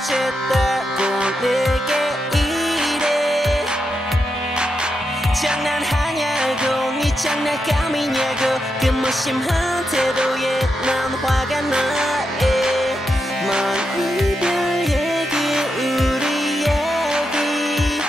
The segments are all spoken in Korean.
어쨌다고 내게 이래. 장난하냐고 네 장난감이냐고 그 무심한 태도에 난 화가 나에. 먼 이별 얘기 우리 얘기.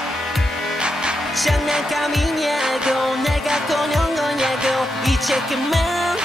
장난감이냐고 내가 꺼낸 거냐고 이제 그만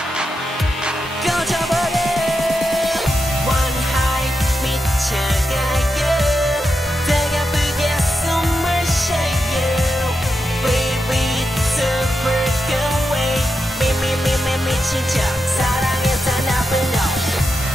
미미미미 미친 척 사랑해서 나쁜 놈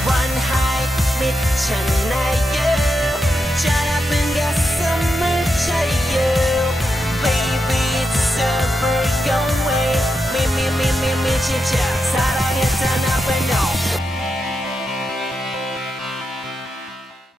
One high 미쳤나요 저 나쁜 가슴을 쳐요 Baby it's a breakaway 미미미미 미친 척 사랑해서 나쁜 놈